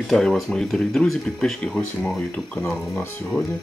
Вітаю вас, мої дорогі друзі, підписчики, гості мого YouTube каналу. У нас сьогодні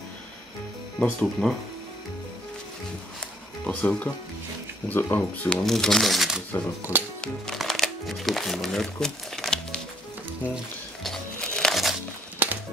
наступна посилка з аукціону. Замовив для себе колекцію. Наступну монетку. Ось.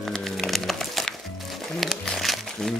Е, ну,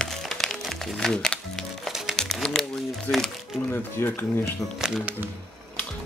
з монетки я, звісно,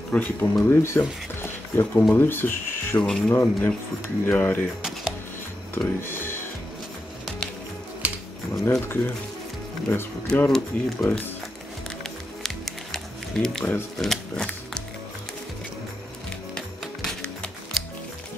трохи помилився. Я помилився, що вона не в футлярі. Тобто монетки без футляру і без і без без без.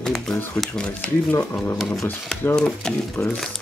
І без, хоч вона і срібна, але вона без футляру і без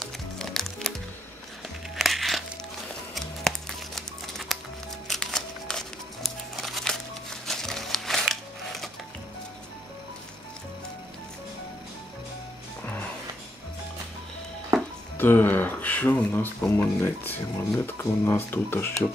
Так, що у нас по монетці? Монетка у нас тут, а щоб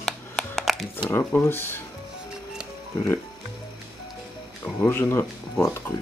не царапалась, переложена ваткою.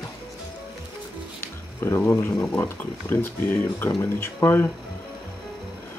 Переложена ваткою. В принципі, я її руками не чіпаю.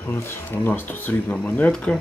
От, У нас тут срібна монетка.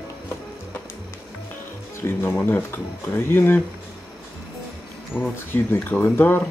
Срібна монетка України. От, Східний календар.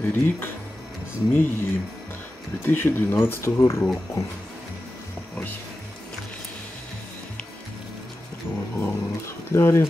Рік змії. 2012 року. Ось. Такого була у нас в футлярі.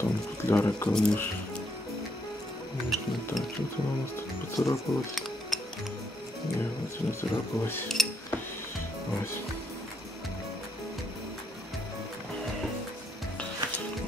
Там футлярика вони ж не так, що це у нас тут поцарапалось. Ні, це не царапалось. Ось.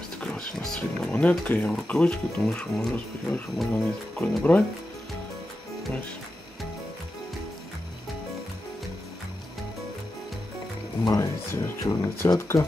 Ось така ось у нас срібна монетка, я в рукавичку, тому що можу сподіватися, що можна неї спокійно брати. Ось. Мається чорна цятка.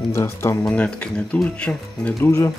Да, стан монетки не дуже, не дуже.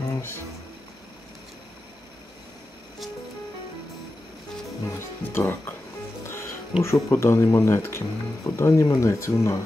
Ось. Ось так. Ну що по даній монетці? По даній монетці у нас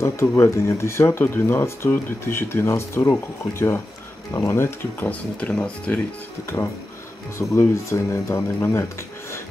дата введення 10.12.2012 року, хоча на монетці вказано 13 рік. Це така особливість цієї даної монетки.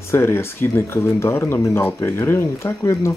Серія Східний календар, номінал 5 гривень, і так видно.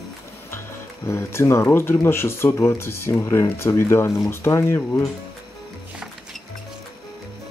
Е, ціна роздрібна 627 гривень. Це в ідеальному стані. В,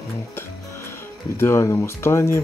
От. в ідеальному стані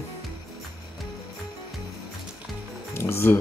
з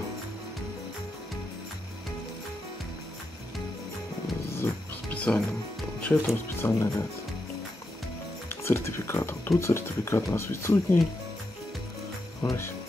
з спеціальним планшетом, спеціальним сертифікатом. Тут сертифікат у нас відсутній. Ось.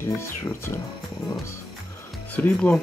Є що це у нас срібло.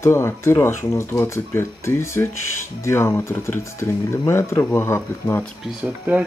Так, тираж у нас 25 тисяч, діаметр 33 мм, вага 15,55.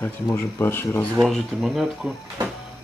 Так, і можемо перший раз зважити монетку.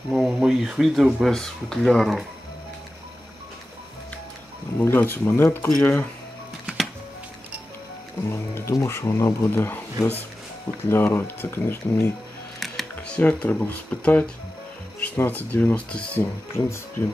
Ну, в моїх відео без футляру. Замовляв цю монетку я. Ну, не думав, що вона буде без футляру. Це, звісно, мій косяк, треба було спитати. 1697. В принципі,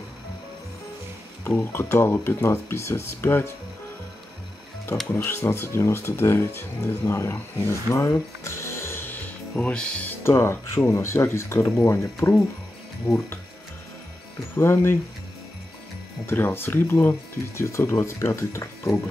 по каталу 1555. Так, у нас 1699. Не знаю, не знаю. Ось так. Що у нас? Якість карбування пру, гурт рифлений. Матеріал срібло 1925 проби.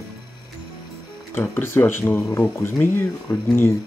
Так, присвячено року змії, одній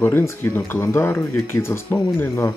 тварин східного календару, який заснований на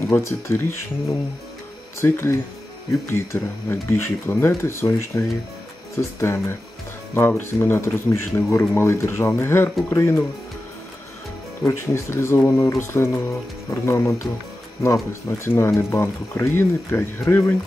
20-річному циклі Юпітера, найбільшої планети Сонячної системи. На аверсі монети розміщений вгору малий державний герб України, точні стилізованого рослинного орнаменту. Напис Національний банк України 5 гривень.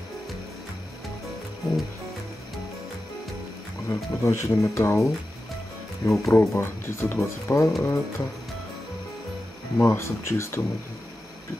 Позначений металу. Його проба 920 пата. Маса в чистому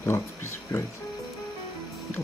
15,55.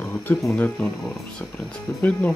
Логотип монетного двору. Все, в принципі, видно.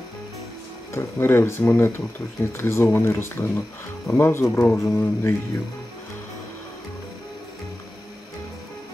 Так, На реверсі монету точно стилізований рослинно. А нас зображено не є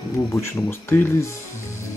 в глубочному стилі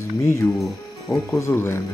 змію, око зелене.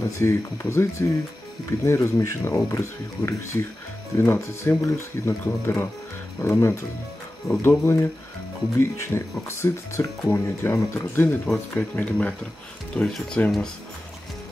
На цій композиції і під нею розміщено образ фігури всіх 12 символів східного календаря. Елемент оздоблення кубічний оксид цирконію, діаметр 1,25 мм. Тобто оце у нас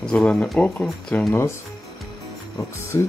зелене око, це у нас оксид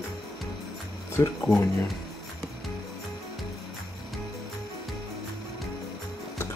цирконію.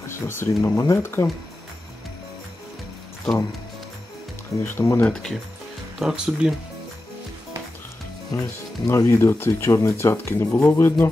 Ось у нас рівна монетка. Там, звісно, монетки так собі. Ось на відео цієї чорної цятки не було видно.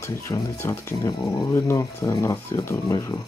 Цієї чорної цятки не було видно. Це у нас, я думаю, що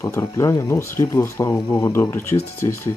потрапляння. Ну, срібло, слава Богу, добре чиститься. Якщо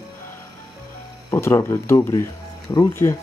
потраплять добрі руки,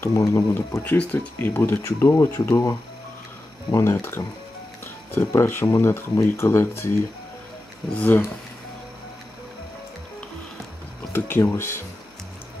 то можна буде почистити і буде чудова-чудова монетка. Це перша монетка моїй колекції з таким ось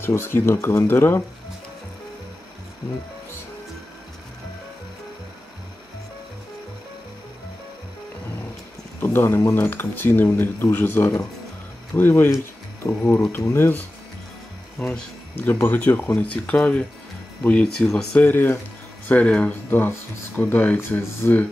цього східного календаря. Ну, По даним монеткам ціни в них дуже зараз пливають, то вгору, то вниз. Ось. Для багатьох вони цікаві, бо є ціла серія. Серія да, складається з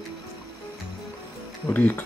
рік,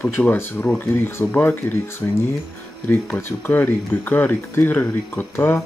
почалася рік собаки, рік свині, рік пацюка, рік бика, рік тигра, рік кота,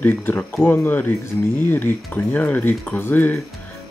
рік дракона, рік змії, рік коня, рік кози,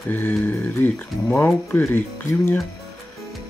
е, рік мавпи, рік півня,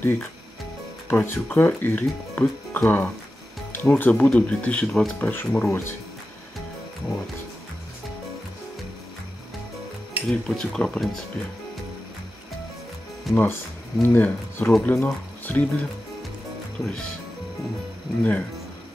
рік пацюка і рік бика. Ну, це буде в 2021 році. От. Рік пацюка, в принципі, у нас не зроблено сріблі. Тобто не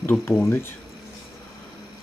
доповнить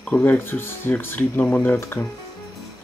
колекцію як срібна монетка.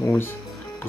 Ось.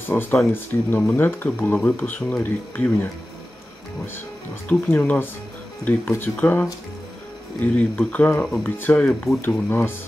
Остання срібна монетка була випущена рік півня. Ось. Наступні у нас рік пацюка і рік бика обіцяє бути у нас,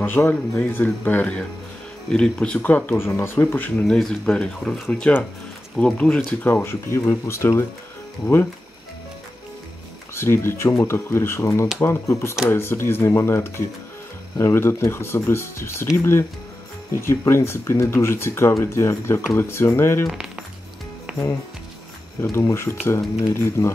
на жаль, в Нейзельбергі. І рік пацюка теж у нас випущений в Нейзельбергі. Хоча було б дуже цікаво, щоб її випустили в сріблі. Чому так вирішила Нацбанк? Випускає різні монетки е, видатних особистостей в сріблі, які в принципі не дуже цікаві як для колекціонерів. Ну, Я думаю, що це не рідна.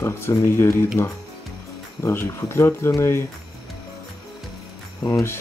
Так, це не є рідна навіть футляр для неї. Ось.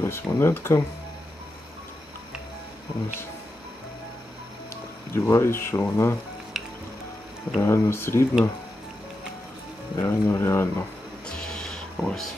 Ось монетка. Сподіваюсь, що вона реально срібна. Реально, реально. Ось.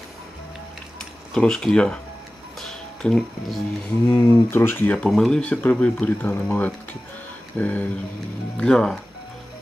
Трошки я трошки я помилився при виборі даної монетки. Е, Для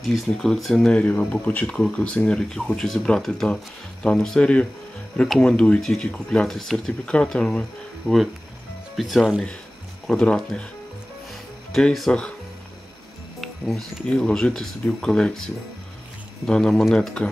дійсних колекціонерів або початкових колекціонерів, які хочуть зібрати да- дану серію, рекомендую тільки купляти з сертифікатами в спеціальних квадратних кейсах і ложити собі в колекцію. Дана монетка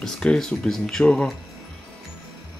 без кейсу, без нічого.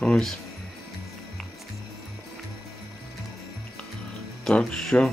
Ось. Так що,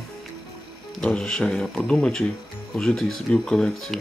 навіть ще я подумаю, чи ложити її собі в колекцію.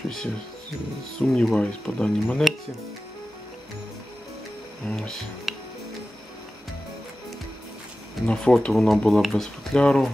Щось я сумніваюсь по даній монетці. Ось. На фото вона була без футляру.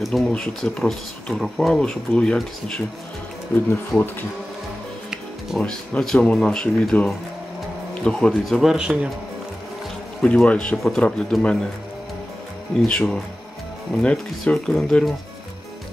Я думав, що це просто сфотографувало, щоб було якісніше видно фотки. Ось, на цьому наше відео доходить завершення. Сподіваюсь, що потраплять до мене іншого монетки з цього календарю.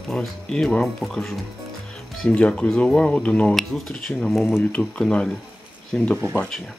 Ось, і вам покажу. Всім дякую за увагу, до нових зустрічей на моєму YouTube каналі. Всім до побачення.